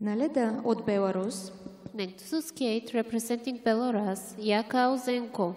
Наледа от Беларус. Nexus Gate representing Belarus, Yaka Ozenko.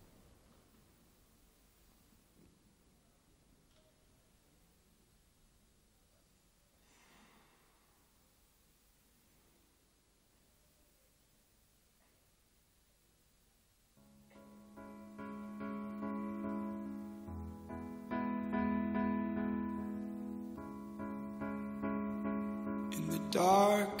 dark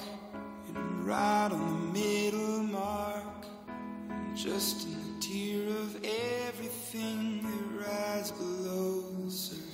and right on the middle mark, just in the tear of everything that rides below the surface.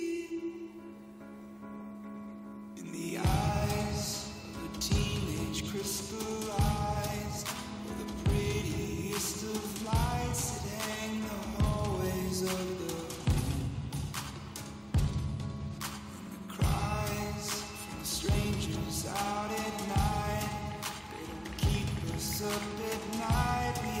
up at night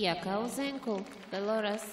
Yakau Zenko, Belarus.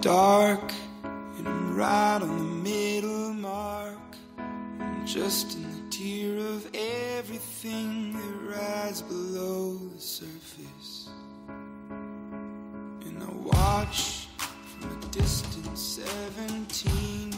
dark, and I'm right on the middle mark. I'm just in the tear of everything that rides below the surface. And I watch from a distance, 17,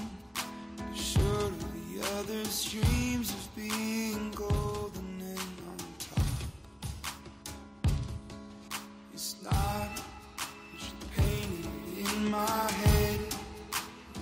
sure the others' dreams of being golden and on top. It's not my head.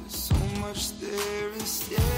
So much there is yet.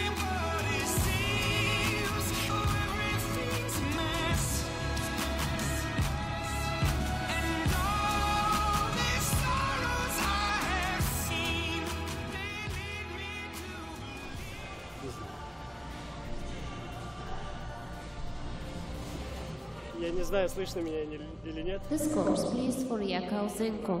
Не знаю, слышно меня или нет. Scores, please, for Yakao Zenko.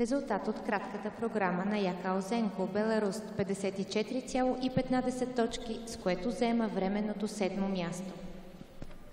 Резултат от кратката програма на Якао Зенко, Беларус 54,15 точки, с което заема временното седмо място.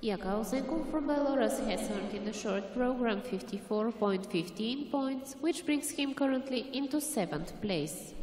Yakao Zenko from Belarus has earned in the short program 54.15 points, which brings him currently into seventh place.